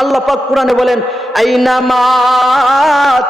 আল্লাহ পাক কোরআনে বলেন, আইনামা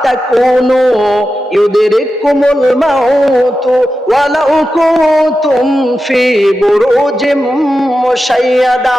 তাকুনু ইউদরিকুমুল মাউত ওয়ালাউ কুনতুম ফি বুরুজিম মুশাইয়াদা।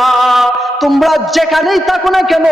তোমরা যেখানেই থাকো না কেন,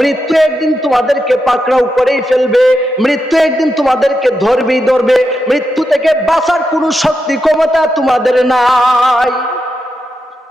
মৃত্যু একদিন তোমাদেরকে পাকড়াও করেই ফেলবে, মৃত্যু একদিন তোমাদেরকে ধরবেই ধরবে, মৃত্যু থেকে বাঁচার কোনো শক্তি, ক্ষমতা তোমাদের নাই।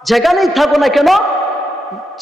যেখানেই থাকো না কেন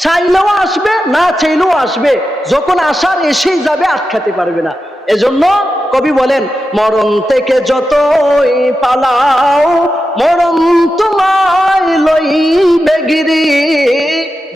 চাইলেও আসবে, না চাইলেও আসবে। যখন আসার এসেই যাবে আটকাতে পারবে না। এজন্য কবি বলেন, মরণ থেকে যতই পালাও, মরণ তোমায় লইবে গিরি।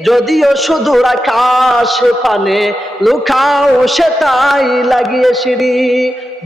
যদিও শুধু আকাশ পানে লুকাও সে তাই লাগিয়ে সিঁড়ি।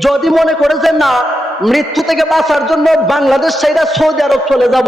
যদি মনে করে যে না, মৃত্যু থেকে বাঁচার জন্য বাংলাদেশ সাইডা সৌদি আরব চলে যাব,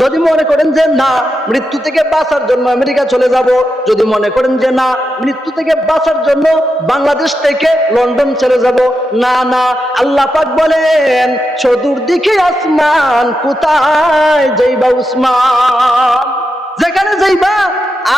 যদি মনে করেন যে না, মৃত্যু থেকে বাঁচার জন্য আমেরিকা চলে যাব, যদি মনে করেন যে না, মৃত্যু থেকে বাঁচার জন্য বাংলাদেশ থেকে লন্ডন চলে যাব, না না, আল্লাহ পাক বলেন, চতুর্দিকে আসমান কোথায় যাইবা উসমান? যেখানে যাইবা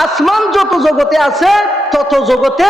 আসমান যত জগতে আছে, তত জগতে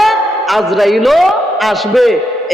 আজরাইলও আসবে।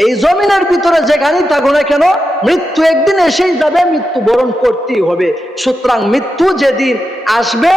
এই জমিনের ভিতরে যেখানেই থাকো না কেন, মৃত্যু একদিন এসেই যাবে, মৃত্যু বরণ করতেই হবে। সুতরাং মৃত্যু যেদিন আসবে,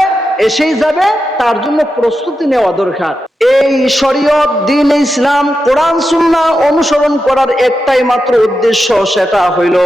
এসেই যাবে, তার জন্য প্রস্তুতি নেওয়া দরকার। এই শরীয়ত, দিন ইসলাম, কোরআন সুন্না অনুসরণ করার একটাই মাত্র উদ্দেশ্য সেটা হইল,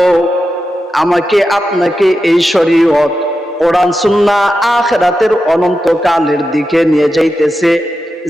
আমাকে, আপনাকে এই শরীয়ত কোরআন সুন্নাহ আখরাতের অনন্তকালের দিকে নিয়ে যাইতেছে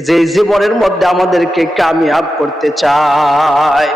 যে জীবনের মধ্যে আমাদেরকে কামিয়াব করতে চায়।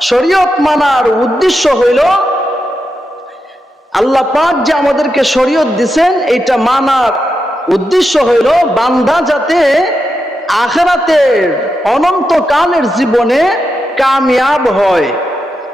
শরীয়ত মানার উদ্দেশ্য হইল, আল্লাহ পাক যে আমাদেরকে শরীয়ত দিছেন এটা মানার উদ্দেশ্য হইল বান্দা যাতে আখেরাতের অনন্তকালের জীবনে কামিয়াব হয়।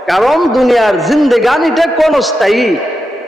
কারণ দুনিয়ার জিন্দেগানিটা ক্ষণস্থায়ী।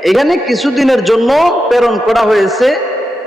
এখানে কিছুদিনের জন্য প্রেরণ করা হয়েছে।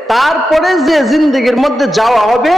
তারপরে যে জিন্দেগির মধ্যে যাওয়া হবে,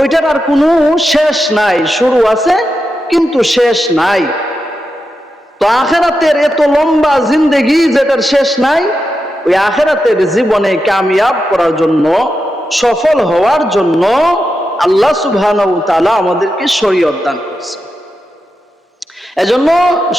ওইটার আর কোনো শেষ নাই। শুরু আছে, কিন্তু শেষ নাই। তো আখেরাতের এত লম্বা জিন্দেগি যেটার শেষ নাই, ওই আখেরাতের জীবনে কামিয়াব করার জন্য, সফল হওয়ার জন্য আল্লাহ তাআলা আমাদেরকে শরীয়ত দান করছে এজন্য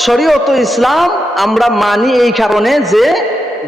শরীয়ত ইসলাম আমরা মানি এই কারণে যে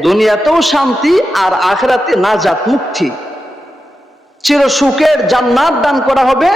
দুনিয়াতেও শান্তি আর আখেরাতে নাজাত মুক্তি। চির সুখের জান্নাত দান করা হবে,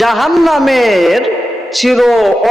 জাহান্নামের চির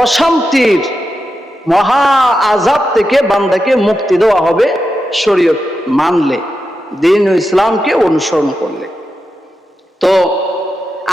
অশান্তির মহা আজাব থেকে বান্দাকে মুক্তি দেওয়া হবে শরীয়ত মানলে, দিন ইসলামকে অনুসরণ করলে। তো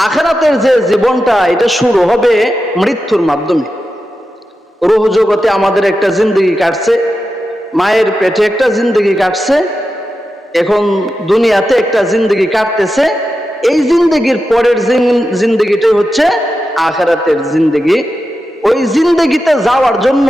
আখেরাতের যে জীবনটা, এটা শুরু হবে মৃত্যুর মাধ্যমে। রুহ জগতে আমাদের একটা জিন্দগি কাটছে, মায়ের পেটে একটা জিন্দগি কাটছে, এখন দুনিয়াতে একটা জিন্দগি কাটতেছে। এই জিন্দগির পরের জিন্দগিটাই হচ্ছে আখেরাতের জিন্দগি। ওই জিন্দগিতে যাওয়ার জন্য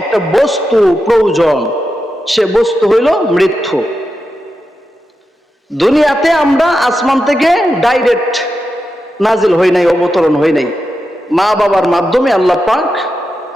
একটা বস্তু প্রয়োজন, সে বস্তু হইল মৃত্যু। দুনিয়াতে আমরা আসমান থেকে ডাইরেক্ট নাজিল হই নাই, অবতরণ হই নাই। মা বাবার মাধ্যমে আল্লাহ পাক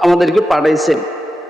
আমাদেরকে পাঠাইছেন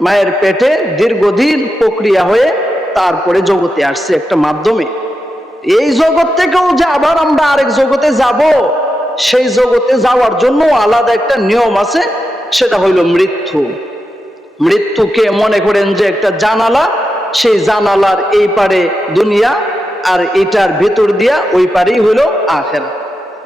মায়ের পেটে দীর্ঘদিন প্রক্রিয়া হয়ে তারপরে জগতে আসছে একটা মাধ্যমে। এই জগৎ থেকেও যে আবার আমরা আরেক জগতে যাব, সেই জগতে যাওয়ার জন্য আলাদা একটা নিয়ম আছে, সেটা হইল মৃত্যু। মৃত্যুকে মনে করেন যে একটা জানালা, সেই জানালার এই পারে দুনিয়া, আর এটার ভেতর দিয়া ওই পারেই হইল আখের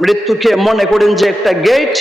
মৃত্যুকে মনে করেন যে একটা গেট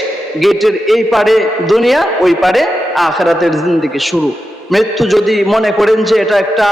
গেটের এই পারে দুনিয়া, ওই পারে আখেরাতের জিন্দিগি শুরু। মৃত্যু যদি মনে করেন যে এটা একটা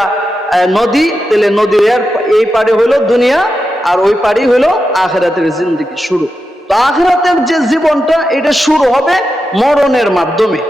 নদী, তাহলে নদীর এই পারে হইল দুনিয়া, আর ওই পারেই হইল আখেরাতের জিন্দিগি শুরু। তো আখেরাতের যে জীবনটা, এটা শুরু হবে মরণের মাধ্যমে।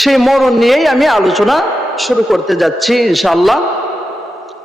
সেই মরণ নিয়েই আমি আলোচনা শুরু করতে যাচ্ছি ইনশাল্লাহ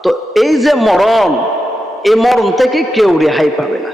তো এই যে মরণ, এই মরণ থেকে কেউ রেহাই পাবে না।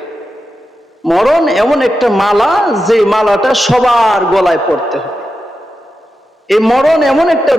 মরণ এমন একটা মালা যে মালাটা সবার গলায় পড়তে হবে। এই মরণ এমন একটা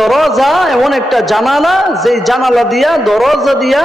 দরজা, এমন একটা জানালা যে জানালা দিয়া, দরজা দিয়া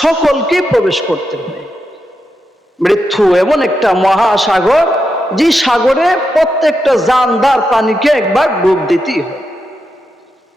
সকলকে প্রবেশ করতে হবে। মৃত্যু এমন একটা মহাসাগর, যে সাগরে প্রত্যেকটা জানদার পানিকে একবার ডুব দিতেই হয়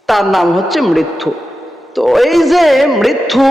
তার নাম হচ্ছে মৃত্যু। তো এই যে মৃত্যু,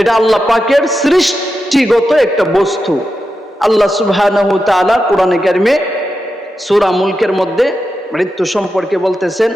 এটা আল্লাহ পাকের সৃষ্টিগত একটা বস্তু। আল্লাহ সুবাহ কোরআনে কারিমে সুরা মুলকের মধ্যে মৃত্যু সম্পর্কে বলতেছেন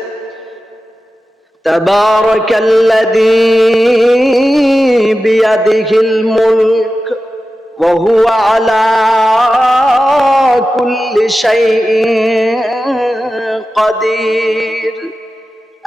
কদির।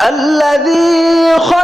الذي بيده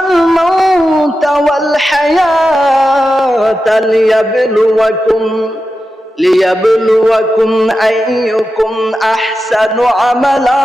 الملك وهو على كل شيء قدير الذي خلق الموت والحياة ليبلوكم ليبلوكم أيكم أحسن عملا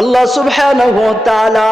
আল্লাহ সুবহানাহু ওয়া তাআলা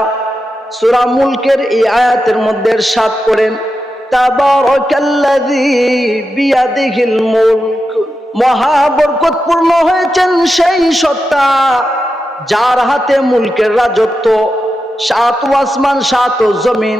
সূরা মুলকের এই আয়াতের মধ্যে ارشاد করেন তাবারাকাল্লাযী বিয়াদিহিল মুলক মহা বরকতপূর্ণ হয়েছেন সেই সত্তা, যার হাতে মুলকের রাজত্ব, সাত আসমান, সাত জমিন,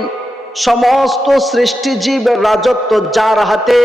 সমস্ত সৃষ্টি জীবের রাজত্ব যার হাতে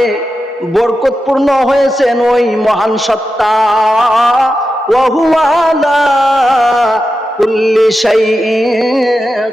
বরকতপূর্ণ হয়েছেন ওই মহান সত্তা।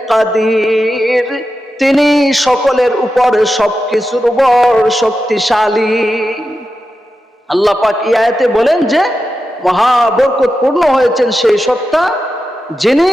কাদির। তিনি সকলের উপর সবকিছুর উপর শক্তিশালী। আল্লাহ পাক এই আয়াতে বলেন যে মহাবরকতপূর্ণ হয়েছেন সেই সত্তা যিনি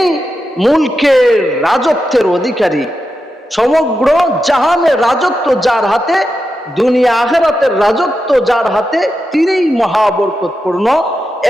মুলকের রাজত্বের অধিকারী, সমগ্র জাহানের রাজত্ব যার হাতে, দুনিয়া আখেরাতের রাজত্ব যার হাতে তিনিই মহাবরকতপূর্ণ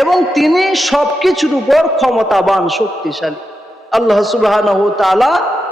এবং তিনি সব কিছুর উপর ক্ষমতাবান, শক্তিশালী। আল্লাহ সুবাহ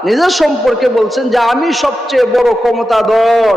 নিজের সম্পর্কে বলছেন যে আমি সবচেয়ে বড় ক্ষমতাধর,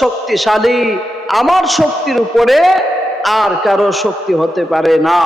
শক্তিশালী, আমার শক্তির উপরে আর কারও শক্তি হতে পারে না।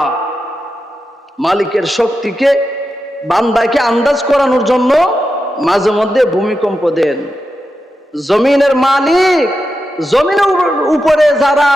মালিকের শক্তিকে, বান্দাকে আন্দাজ করানোর জন্য মাঝে মধ্যে ভূমিকম্প দেন। জমিনের মালিক, জমিনের উপরে যারা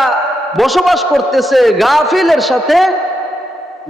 বসবাস করতেছে, গাফিলের সাথে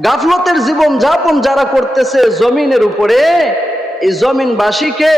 গাফলতের জীবন যাপন যারা করতেছে জমিনের উপরে, এই জমিনবাসীকে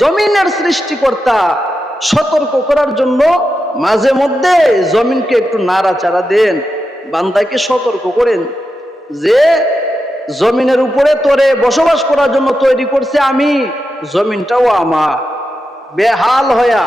জমিনের সৃষ্টিকর্তা সতর্ক করার জন্য মাঝে মধ্যে জমিনকে একটু নাড়াচাড়া দেন, বান্দাকে সতর্ক করেন যে জমিনের উপরে তোরে বসবাস করার জন্য তৈরি করছে আমি, জমিনটাও আমার। বেহাল হয়া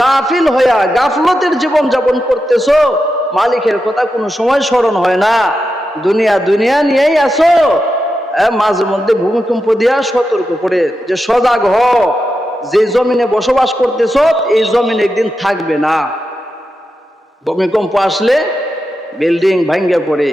গাফিল হয়া গাফলতের জীবন যাপন করতেছো, মালিকের কথা কোনো সময় স্মরণ হয় না। দুনিয়া দুনিয়া নিয়েই আসো মাঝে মধ্যে ভূমিকম্প দিয়া সতর্ক করে, যে সজাগ হ যে জমিনে বসবাস করতেছ, এই জমিন একদিন থাকবে না। ভূমিকম্প আসলে বিল্ডিং ভাঙ্গে পড়ে।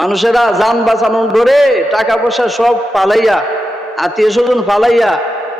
মানুষেরা যান বাঁচানোর ধরে টাকা পয়সা সব পালাইয়া আত্মীয় স্বজন পালাইয়া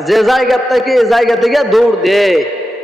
যে জায়গা থেকে এই জায়গা থেকে দৌড় দেয়।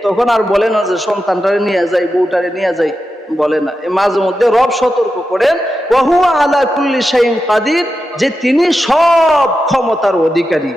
তখন আর বলে না যে সন্তানটারে নিয়ে যাই, বউটারে নিয়ে যাই, বলে না। এ মাঝে মধ্যে রব সতর্ক করেন বহু আলা কুল্লি শাইন কাদির যে তিনি সব ক্ষমতার অধিকারী।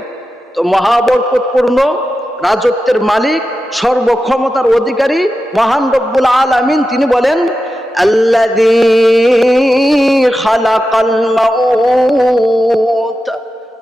তো মহাবরকতপূর্ণ রাজত্বের মালিক সর্বক্ষমতার অধিকারী মহান রব্বুল আলামিন তিনি বলেন الذي خلق الموت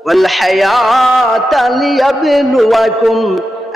والحياة ليبلوكم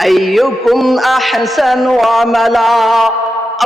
أيكم أحسن عملا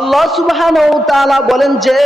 আল্লাহ সুবহানাহু তাআলা বলেন যে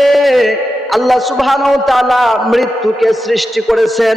আল্লাহ সুবহানাহু তাআলা মৃত্যুকে সৃষ্টি করেছেন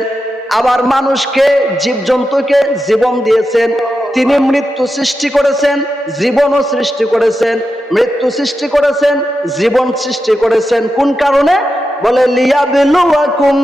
আবার মানুষকে জীবজন্তুকে জীবন দিয়েছেন। তিনি মৃত্যু সৃষ্টি করেছেন, জীবনও সৃষ্টি করেছেন। মৃত্যু সৃষ্টি করেছেন, জীবন সৃষ্টি করেছেন। কোন কারণে? বলে, লিয়াবিলুয়াকুম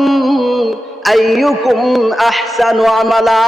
আইয়ুকুম আহসানু আমালা।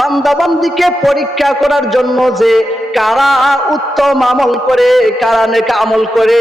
বান্দা বান্দিকে পরীক্ষা করার জন্য যে কারা উত্তম আমল করে, কারা নেক আমল করে।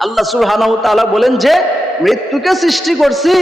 আল্লাহ সুবহানাহু তাআলা বলেন যে মৃত্যুকে সৃষ্টি করছি,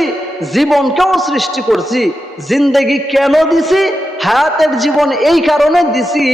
জীবনকেও সৃষ্টি করছি, জিন্দেগি কেন দিছি, হায়াতের জীবন এই কারণে দিছি,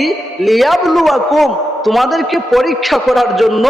লিয়াবলুয়াকুম, তোমাদেরকে পরীক্ষা করার জন্য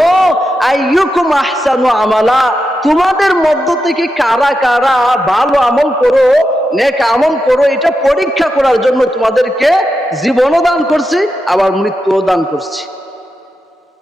আহসানু আমালা, তোমাদের মধ্য থেকে কারা কারা ভালো আমল করো, নেক আমল করো, এটা পরীক্ষা করার জন্য তোমাদেরকে জীবনও দান করছি, আবার মৃত্যুও দান করছি।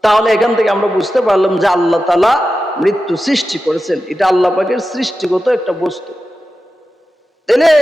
তাহলে এখান থেকে আমরা বুঝতে পারলাম যে আল্লাহ তালা মৃত্যু সৃষ্টি করেছেন। এটা আল্লাহ পাকের সৃষ্টিগত একটা বস্তু। তাহলে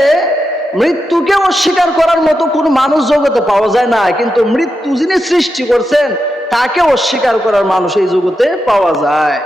মৃত্যুকে অস্বীকার করার মতো কোন মানুষ জগতে পাওয়া যায় না, কিন্তু মৃত্যু যিনি সৃষ্টি করছেন, তাকে অস্বীকার করার মানুষ এই জগতে পাওয়া যায়।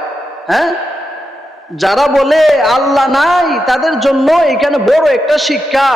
হ্যাঁ? যারা বলে আল্লাহ নাই, তাদের জন্য এখানে বড় একটা শিক্ষা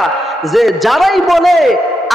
যে যারাই বলে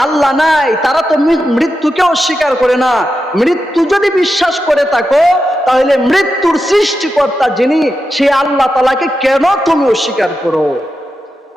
আল্লাহ নাই, তারা তো মৃত্যুকে অস্বীকার করে না। মৃত্যু যদি বিশ্বাস করে থাকো, তাহলে মৃত্যুর সৃষ্টিকর্তা যিনি সেই আল্লাহ তালাকে কেন তুমি অস্বীকার করো?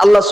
আল্লাহ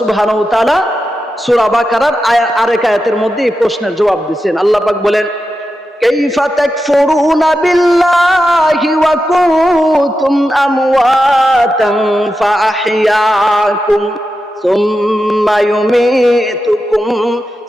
বাকারার আরেক আয়াতের মধ্যে এই প্রশ্নের জবাব দিয়েছেন। আল্লাহ পাক বলেন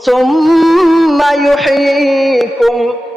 সুম্মা ইউহয়ীকুম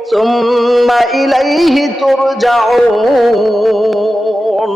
সুম্মা ইলাইহি তুরজাউন।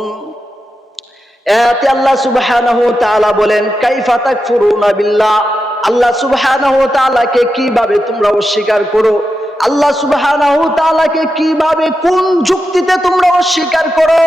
এতে আল্লাহ সুবহানাহু তাআলা বলেন, কাইফা তাকফুরুনা বিল্লাহ, আল্লাহ সুবহানাহু তাআলাকে কীভাবে তোমরা অস্বীকার করো? আল্লাহ সুবহানাহু তাআলাকে কীভাবে কোন যুক্তিতে তোমরা অস্বীকার করো?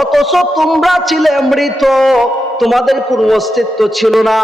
অথচ তোমরা ছিলে মৃত। তোমাদের কোনো অস্তিত্ব ছিল না।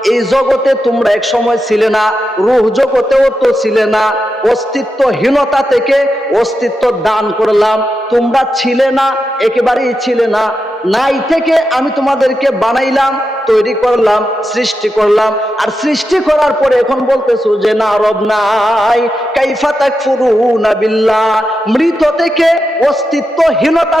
এই জগতে তোমরা এক সময় ছিলে না, রুহ জগতেও তো ছিলে না। অস্তিত্বহীনতা থেকে অস্তিত্ব দান করলাম। তোমরা ছিলে না, একেবারেই ছিলে না। নাই থেকে আমি তোমাদেরকে বানাইলাম, তৈরি করলাম, সৃষ্টি করলাম। আর সৃষ্টি করার পরে এখন বলতেছো যে, না, রব নাই। কাইফা তাকফুরুনা বিল্লাহ। মৃত থেকে, অস্তিত্বহীনতা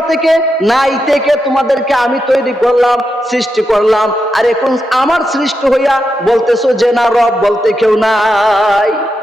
থেকে, নাই থেকে তোমাদেরকে আমি তৈরি করলাম, সৃষ্টি করলাম। আর এখন আমার সৃষ্টি হইয়া বলতেছো যে, না, রব বলতে কেউ নাই।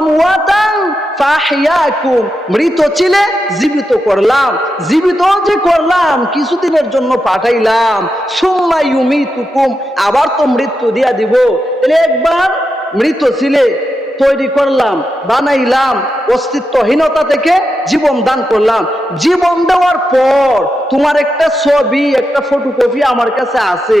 মৃত ছিলে জীবিত করলাম। জীবিত যে করলাম, কিছুদিনের জন্য পাঠাইলাম। সুম্মা ইউমিতুকুম, আবার তো মৃত্যু দিয়া দিব। তাহলে একবার মৃত ছিলে তৈরি করলাম, বানাইলাম, অস্তিত্বহীনতা থেকে জীবন দান করলাম। জীবন দেওয়ার পর তোমার একটা ছবি, একটা ফটোকপি আমার কাছে আছে।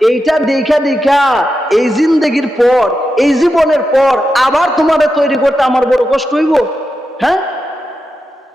এইটা দেখা দেখা এই জিন্দগির পর এই জীবনের পর আবার তোমারে তৈরি করতে আমার বড় কষ্ট হইব? হ্যাঁ?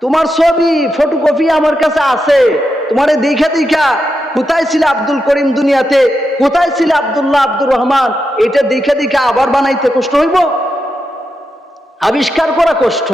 তোমার ছবি ফটোকপি আমার কাছে আছে। তোমারে দেখা দেখা, কোথায় ছিল আব্দুল করিম দুনিয়াতে? কোথায় ছিল আব্দুল্লাহ আব্দুর রহমান? এটা দেখা দেখা আবার বানাইতে কষ্ট হইব? আবিষ্কার করা কষ্ট।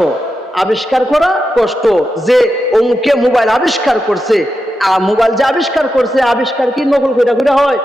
আবিষ্কার করা কষ্ট যে অমুকে মোবাইল আবিষ্কার করছে। আর মোবাইল যে আবিষ্কার করছে, আবিষ্কার কি নকল কইরা কইরা হয়?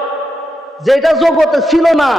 যেটা জগতে ছিল না,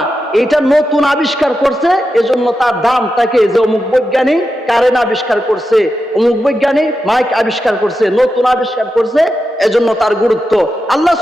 এটা নতুন আবিষ্কার করছে, এজন্য তার দাম তাকে যে অমুক বৈজ্ঞানিক কারেন্ট আবিষ্কার করছে, অমুক বৈজ্ঞানিক মাইক আবিষ্কার করছে, নতুন আবিষ্কার করছে, এজন্য তার গুরুত্ব। আল্লাহ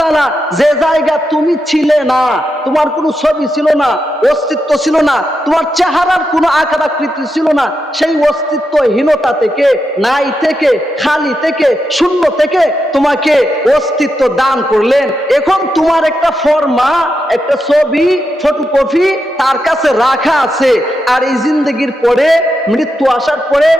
তাআলা যে জায়গা তুমি ছিলে না, তোমার কোনো ছবি ছিল না, অস্তিত্ব ছিল না, তোমার চেহারার কোনো আকার আকৃতি ছিল না, সেই অস্তিত্বহীনতা থেকে, নাই থেকে, খালি থেকে, শূন্য থেকে তোমাকে অস্তিত্ব দান করলেন। এখন তোমার একটা ফর্মা একটা ছবি ফটোকপি তার কাছে রাখা আছে। আর এই জিন্দগির পরে, মৃত্যু আসার পরে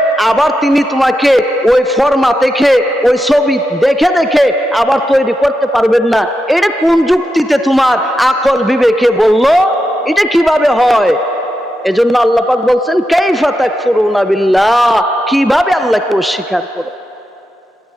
আবার তিনি তোমাকে ওই ফর্মা দেখে, ওই ছবি দেখে দেখে আবার তৈরি করতে পারবেন না। এটা কোন যুক্তিতে তোমার আকল বিবেকে বলল? এটা কীভাবে হয়? এজন্য আল্লাহ পাক বলছেন, কাইফা তাকফুরুনা বিল্লাহ কীভাবে আল্লাহকে অস্বীকার করো?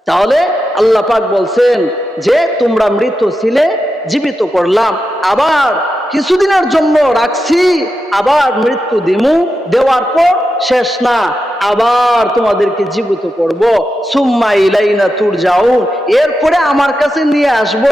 তাহলে আল্লাহ পাক বলছেন যে, তোমরা মৃত ছিলে জীবিত করলাম, আবার কিছুদিনের জন্য রাখছি, আবার মৃত্যু দিমু, দেওয়ার পর শেষ না, আবার তোমাদেরকে জীবিত করব। সুম্মা ইলাইনা তুর যাউন এরপরে আমার কাছে নিয়ে আসব।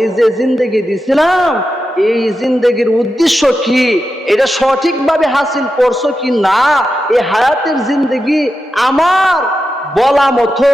এই যে জিন্দগি দিছিলাম, এই জিন্দগির উদ্দেশ্য কি? এটা সঠিকভাবে হাসিল করছ কি না? এই হায়াতের জিন্দগি আমার বলা মতো,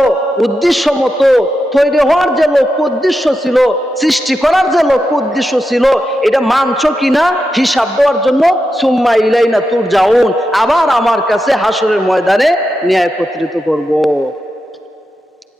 উদ্দেশ্য মতো তৈরি হওয়ার যে লক্ষ্য উদ্দেশ্য ছিল, সৃষ্টি করার যে লক্ষ্য উদ্দেশ্য ছিল, এটা মানছ কিনা হিসাব দেওয়ার জন্য সুম্মা ইলাইনা তুর যাউন আবার আমার কাছে হাসরের ময়দানে ন্যায় একত্রিত করব।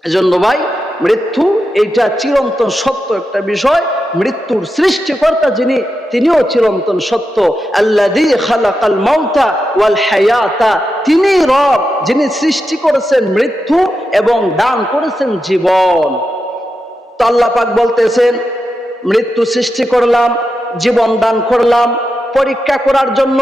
এজন্য ভাই, মৃত্যু, এইটা চিরন্তন সত্য একটা বিষয়। মৃত্যুর সৃষ্টিকর্তা যিনি, তিনিও চিরন্তন সত্য। হায়াতা তিনি রব, যিনি সৃষ্টি করেছেন মৃত্যু এবং দান করেছেন জীবন। তো পাক বলতেছেন, মৃত্যু সৃষ্টি করলাম, জীবন দান করলাম, পরীক্ষা করার জন্য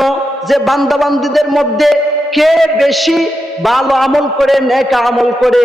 যে বান্দাবান্দিদের মধ্যে কে বেশি ভালো আমল করে, নেক আমল করে?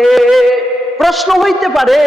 প্রশ্ন হইতে পারে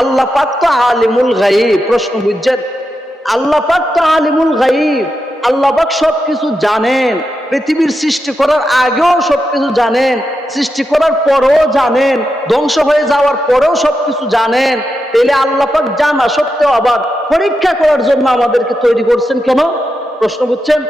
আল্লাহ পাক তো আলিমুল গাইব প্রশ্ন বুঝছেন? আল্লাহ পাক তো আলিমুল গাইব আল্লাহ পাক সবকিছু জানেন। পৃথিবীর সৃষ্টি করার আগেও সবকিছু জানেন, সৃষ্টি করার পরেও জানেন, ধ্বংস হয়ে যাওয়ার পরেও সবকিছু জানেন। তাহলে আল্লাহ পাক জানা সত্ত্বেও আবার পরীক্ষা করার জন্য আমাদেরকে তৈরি করছেন কেন? প্রশ্ন বুঝছেন?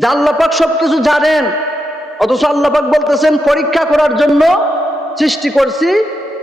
যে আল্লাপাক সবকিছু জানেন, অথচ আল্লাপাক বলতেছেন, পরীক্ষা করার জন্য সৃষ্টি করছি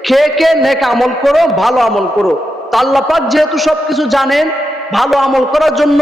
খেয়ে কে নেক আমল করো, ভালো আমল করো। তো আল্লাপাক যেহেতু সবকিছু জানেন, ভালো আমল করার জন্য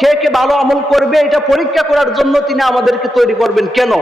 কে কে ভালো আমল করবে, এটা পরীক্ষা করার জন্য তিনি আমাদেরকে তৈরি করবেন। কেন?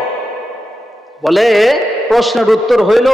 বলে প্রশ্নের উত্তর হইল,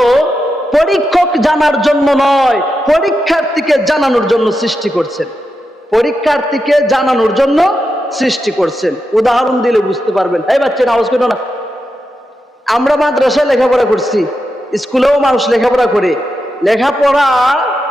পরীক্ষক জানার জন্য নয়, পরীক্ষার্থীকে জানানোর জন্য সৃষ্টি করছেন। পরীক্ষার্থীকে জানানোর জন্য সৃষ্টি করছেন। উদাহরণ দিলে বুঝতে পারবেন। এই বাচ্চা আওয়াজ করো না। আমরা মাদ্রাসায় লেখাপড়া করছি। স্কুলেও মানুষ লেখাপড়া করে। লেখাপড়া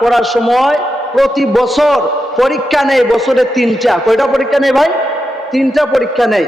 করার সময় প্রতি বছর পরীক্ষা নেই বছরে তিনটা। কয়টা পরীক্ষা নেই ভাই? তিনটা পরীক্ষা নেই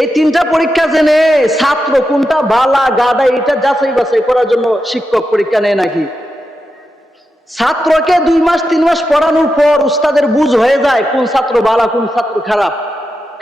এই তিনটা পরীক্ষা জেনে ছাত্র কোনটা বালা গাদা এটা যাচাই বাছাই করার জন্য শিক্ষক পরীক্ষা নেয় নাকি? ছাত্রকে দুই মাস, তিন মাস পড়ানোর পর উস্তাদের বুঝ হয়ে যায় কোন ছাত্র বালা, কোন ছাত্র খারাপ।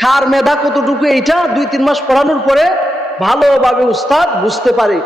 খার মেধা কতটুকু, এইটা দুই, তিন মাস পড়ানোর পরে ভালোভাবে উস্তাদ বুঝতে পারে।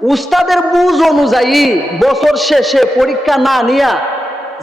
উস্তাদের বুঝ অনুযায়ী বছর শেষে পরীক্ষা না নিয়া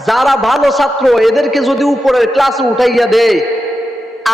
যারা ভালো ছাত্র, এদেরকে যদি উপরের ক্লাসে উঠাইয়া দেয়,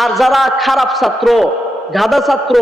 আর যারা খারাপ ছাত্র, গাধা ছাত্র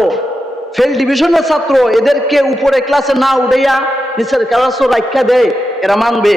ফেল ডিভিশনের ছাত্র, এদেরকে উপরে ক্লাসে না উঠাইয়া নিচের ক্লাসও রাখা দেয়, এরা মানবে?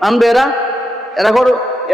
মানবে এরা? এরা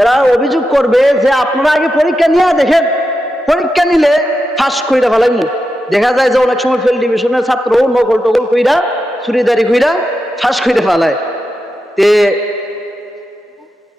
এরা অভিযোগ করবে যে আপনারা আগে পরীক্ষা নিয়ে দেখেন। পরীক্ষা নিলে ফাঁস কইরা ফেলাইমু। দেখা যায় যে অনেক সময় ফেল ডিভিশনের ছাত্র নকল টকল কইরা চুরিদারি কইরা ফাঁস কইরা ফেলায়।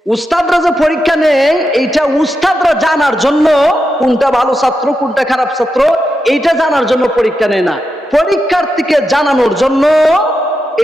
উস্তাদরা যে পরীক্ষা নেই এইটা উস্তাদরা জানার জন্য কোনটা ভালো ছাত্র, কোনটা খারাপ ছাত্র, এইটা জানার জন্য পরীক্ষা নেয় না। পরীক্ষার্থীকে জানানোর জন্য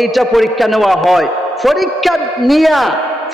এইটা পরীক্ষা নেওয়া হয়। পরীক্ষা নিয়া,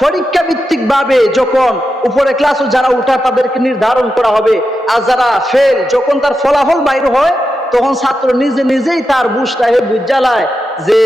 পরীক্ষা ভিত্তিক ভাবে যখন উপরে ক্লাসে যারা উঠা তাদেরকে নির্ধারণ করা হবে। আর যারা ফেল যখন তার ফলাফল বাইর হয়, তখন ছাত্র নিজে নিজেই তার বুঝটা হে বুঝালায় যে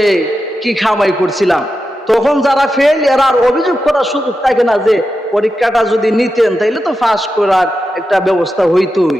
কি খামাই করছিলাম। তখন যারা ফেল এরা আর অভিযোগ করার সুযোগ থাকে না যে পরীক্ষাটা যদি নিতেন, তাইলে তো ফাঁস করার একটা ব্যবস্থা হইতই।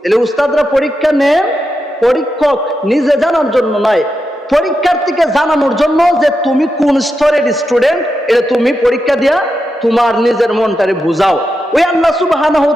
তাহলে উস্তাদরা পরীক্ষা নেন, পরীক্ষক নিজে জানার জন্য নয়, পরীক্ষার্থীকে জানানোর জন্য যে তুমি কোন স্তরের স্টুডেন্ট এটা তুমি পরীক্ষা দিয়া তোমার নিজের মনটারে বুঝাও। ওই আল্লাহ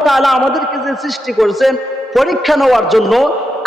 তাআলা আমাদেরকে যে সৃষ্টি করেছেন পরীক্ষা নেওয়ার জন্য,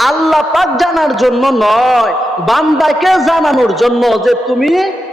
আল্লাহ পাক জানার জন্য নয়, বান্দাকে জানানোর জন্য যে তুমি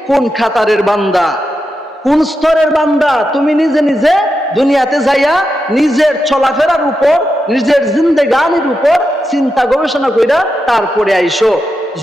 কোন খাতারের বান্দা, কোন স্তরের বান্দা, তুমি নিজে নিজে দুনিয়াতে যাইয়া নিজের চলাফেরার উপর, নিজের জিন্দেগানির উপর চিন্তা গবেষণা কইরা তারপরে আইসো।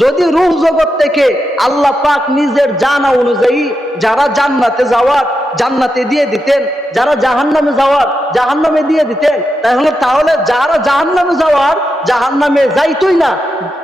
যদি রূহ জগৎ থেকে আল্লাহ পাক নিজের জানা অনুযায়ী যারা জান্নাতে যাওয়ার জান্নাতে দিয়ে দিতেন, যারা জাহান্নামে যাওয়ার, জাহান্নামে দিয়ে দিতেন, তাহলে তাহলে যারা জাহান্নামে যাওয়ার, জাহান্নামে যাইতই না।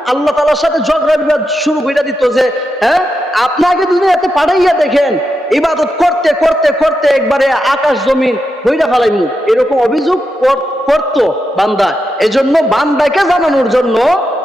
আল্লাহ তালার সাথে ঝগড়া বিবাদ শুরু করে দিত যে হ্যাঁ আপনাকে দুনিয়াতে পাঠাইয়া দেখেন, ইবাদত করতে করতে করতে একবারে আকাশ জমিন হইরা ফেলাইমু। এরকম অভিযোগ কর- করতো বান্দা। এজন্য বান্দাকে জানানোর জন্য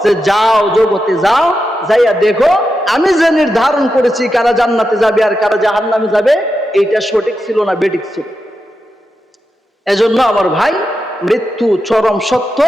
যে, যাও, জগতে যাও, যাইয়া দেখো, আমি যে নির্ধারণ করেছি কারা জান্নাতে যাবে আর কারা জাহান্নামে যাবে এইটা সঠিক ছিল না বেঠিক ছিল? এজন্য আমার ভাই মৃত্যু চরম সত্য,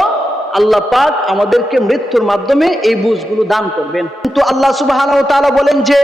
আল্লাহ পাক আমাদেরকে মৃত্যুর মাধ্যমে এই বুঝগুলো দান করবেন। কিন্তু আল্লাহ ওয়া বলেন যে,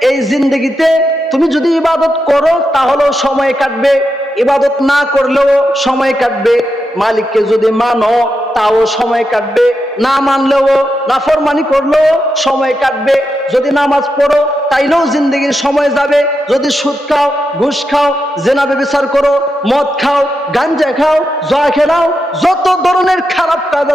এই জিন্দগিতে তুমি যদি ইবাদত করো, তাহলেও সময় কাটবে। ইবাদত না করলেও সময় কাটবে। মালিককে যদি মানো, তাও সময় কাটবে। না মানলেও, নাফরমানি করলেও সময় কাটবে। যদি নামাজ পড়ো, তাইলেও জিন্দগির সময় যাবে। যদি সুদ খাও, ঘুষ খাও জেনাবে বিচার করো, মদ খাও, গাঞ্জা খাও, জয়া খেলাও, যত ধরনের খারাপ কাজ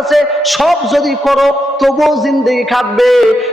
আছে, সব যদি করো, তবুও জিন্দগি কাটবে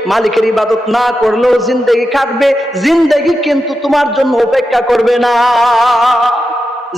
মালিকের ইবাদত না করলেও জিন্দগি কাটবে জিন্দগি কিন্তু তোমার জন্য অপেক্ষা করবে না।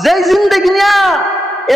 যেই জিন্দগি নিয়া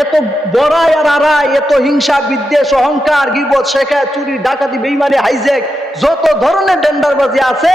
এত বড়াই আর আড়াই এত হিংসা, বিদ্বেষ, অহংকার, গিবত শেখা চুরি, ডাকাতি, বেইমানি হাইজেক যত ধরনের ডেন্ডারবাজি আছে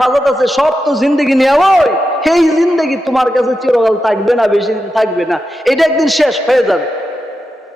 ফাজাত আছে, সব তো জিন্দগি নিয়ে ওই এই জিন্দগি তোমার কাছে চিরকাল থাকবে না, বেশি দিন থাকবে না। এটা একদিন শেষ হয়ে যাবে।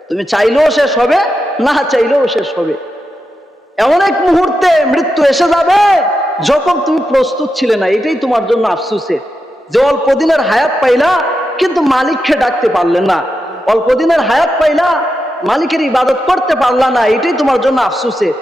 তুমি চাইলেও শেষ হবে, না চাইলেও শেষ হবে। এমন এক মুহূর্তে মৃত্যু এসে যাবে, যখন তুমি প্রস্তুত ছিলে না। এটাই তোমার জন্য আফসুসের। যে অল্প দিনের হায়াত পাইলা, কিন্তু মালিককে ডাকতে পারলে না। অল্প দিনের হায়াত পাইলা, মালিকের ইবাদত করতে পারলা না, এটাই তোমার জন্য আফসুসের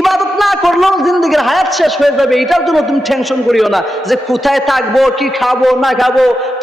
ইবাদত না করলেও জিন্দগির হায়াত শেষ হয়ে যাবে এটার জন্য তুমি টেনশন করিও না যে কোথায় থাকব, কি খাব, না খাব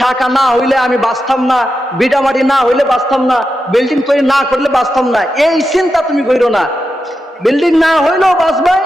টাকা না হইলে আমি বাঁচতাম না, বিটামাটি না হইলে বাঁচতাম না বিল্ডিং তৈরি না করলে বাঁচতাম না, এই চিন্তা তুমি করিও না। বিল্ডিং না হইলেও বাঁচবাই,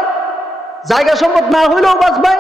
জায়গা সম্পদ না হইলেও বাঁচবাই,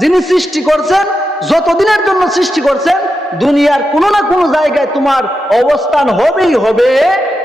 যিনি সৃষ্টি করছেন, যতদিনের জন্য সৃষ্টি করছেন দুনিয়ার কোনো না কোনো জায়গায় তোমার অবস্থান হবেই হবে,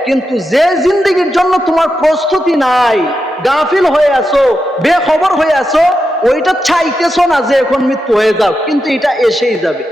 কিন্তু যে জিন্দগির জন্য তোমার প্রস্তুতি নাই, গাফিল হয়ে আছো, বেখবর হয়ে আছো, ওইটা চাইতেছো না যে এখন মৃত্যু হয়ে যাও, কিন্তু এটা এসেই যাবে।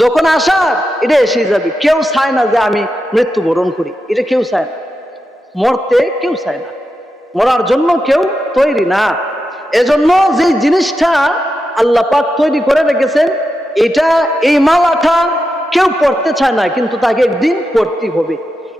যখন আসার এটা এসেই যাবে। কেউ চায় না যে আমি মৃত্যুবরণ করি। এটা কেউ চায় না। মরতে কেউ চায় না। মরার জন্য কেউ তৈরি না। এজন্য যে জিনিসটা আল্লাহ পাক তৈরি করে রেখেছেন এটা এই মালাটা কেউ পড়তে চায় না, কিন্তু তাকে একদিন পড়তে হবে।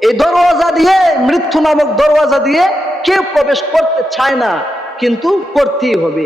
এই দরওয়াজা দিয়ে, মৃত্যু নামক দরওয়াজা দিয়ে কেউ প্রবেশ করতে চায় না, কিন্তু করতেই হবে।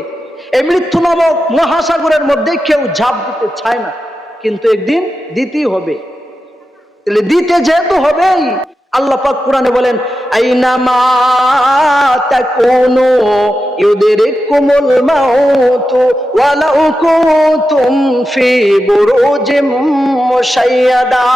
এই মৃত্যু নামক মহাসাগরের মধ্যে কেউ ঝাঁপ দিতে চায় না, কিন্তু একদিন দিতেই হবে। তাহলে দিতে যেহেতু হবেই আল্লাহ পাক কোরআনে বলেন, আইনামা তাকুনু ইউদরিকুমুল মাউত ওয়ালাউ কুনতুম ফি বুরুজিম মুশাইয়াদা।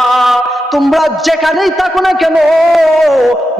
তোমরা যেখানেই থাকো না কেন,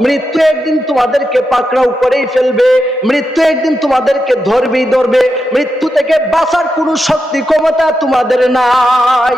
মৃত্যু একদিন তোমাদেরকে পাকড়াও করেই ফেলবে, মৃত্যু একদিন তোমাদেরকে ধরবেই ধরবে, মৃত্যু থেকে বাঁচার কোনো শক্তি, ক্ষমতা তোমাদের নাই।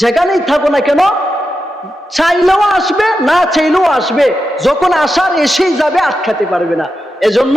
যেখানেই থাকো না কেন চাইলেও আসবে, না চাইলেও আসবে। যখন আসার এসেই যাবে আটকাতে পারবে না। এজন্য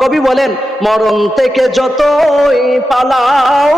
কবি বলেন, মরণ থেকে যতই পালাও,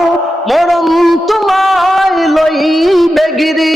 মরণ তোমায় লইবে গিরি।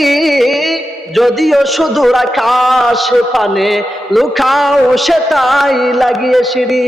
যদিও শুধু আকাশ পানে লুকাও সে তাই লাগিয়ে সিঁড়ি।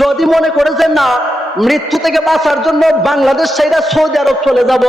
যদি মনে করে যে না, মৃত্যু থেকে বাঁচার জন্য বাংলাদেশ সাইডা সৌদি আরব চলে যাব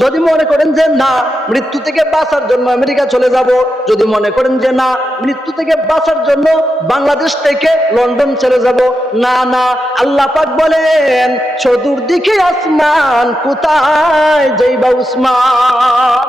যদি মনে করেন যে না, মৃত্যু থেকে বাঁচার জন্য আমেরিকা চলে যাব, যদি মনে করেন যে না, মৃত্যু থেকে বাঁচার জন্য বাংলাদেশ থেকে লন্ডন চলে যাব, না না, আল্লাহ পাক বলেন, চতুর্দিকে আসমান কোথায় যাইবা উসমান?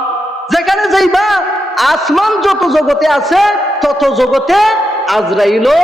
যেখানে যাইবা, আসমান যত জগতে আছে, তত জগতে আজরাইলও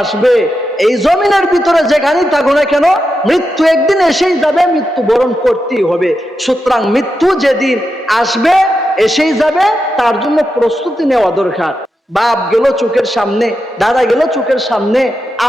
আসবে। এই জমিনের ভিতরে যেখানেই থাকো না কেন? মৃত্যু একদিন এসেই যাবে, মৃত্যু বরণ করতেই হবে। সুতরাং মৃত্যু যেদিন আসবে, এসেই যাবে, তার জন্য প্রস্তুতি নেওয়া দরকার। বাপ গেল চোখের সামনে, দাদা গেল চোখের সামনে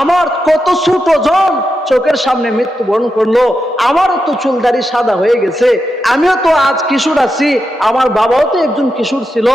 আমার কত ছোট জন চোখের সামনে মৃত্যুবরণ করল, আমারও তো চুলদারি সাদা হয়ে গেছে, আমিও তো আজ কিশোর আছি, আমার বাবাও তো একজন কিশোর ছিল,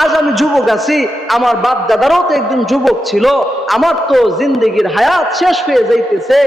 আজ আমি যুবক আছি, আমার বাপ দাদারও তো একজন যুবক ছিল, আমার তো জিন্দগির হায়াত শেষ হয়ে যাইতেছে,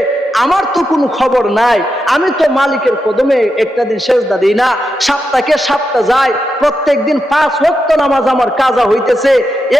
আমার তো কোনো খবর নাই, আমি তো মালিকের কদমে একটা দিন শেষ দাদি না সপ্তাহে সপ্তাহ যায় প্রত্যেক দিন পাঁচ ভক্ত নামাজ আমার কাজা হইতেছে,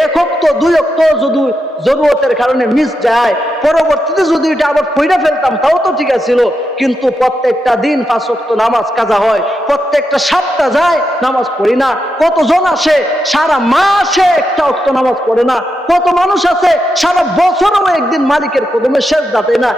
এক অক্ত দুই অক্ত যদি জরুরতের কারণে মিস যায় পরবর্তীতে যদি এটা আবার পইরা ফেলতাম, তাও তো ঠিক আছিল। কিন্তু প্রত্যেকটা দিন পাঁচ অক্ত নামাজ কাজা হয়, প্রত্যেকটা সপ্তাহ যায়, নামাজ পড়ি না। কতজন আসে, সারা মাসে একটা অক্ত নামাজ পড়ে না। কত মানুষ আছে, সারা বছরও একদিন মালিকের কদমে শেষ দাতে না।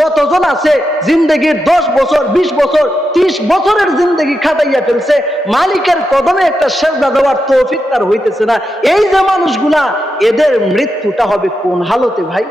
কতজন আছে, জিন্দগির দশ বছর, বিশ বছর, ত্রিশ বছরের জিন্দগি খাটাইয়া ফেলছে, মালিকের কদমে একটা শেষ সেজদা দেওয়ার তৌফিক তার হইতেছে না। এই যে মানুষগুলা, এদের মৃত্যুটা হবে কোন হালতে ভাই?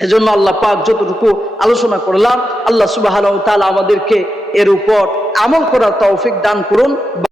এজন্য আল্লাহ পাক যতটুকু আলোচনা করলাম, আল্লাহ সুবাহ আমাদেরকে এর উপর আমল করার তৌফিক দান করুন।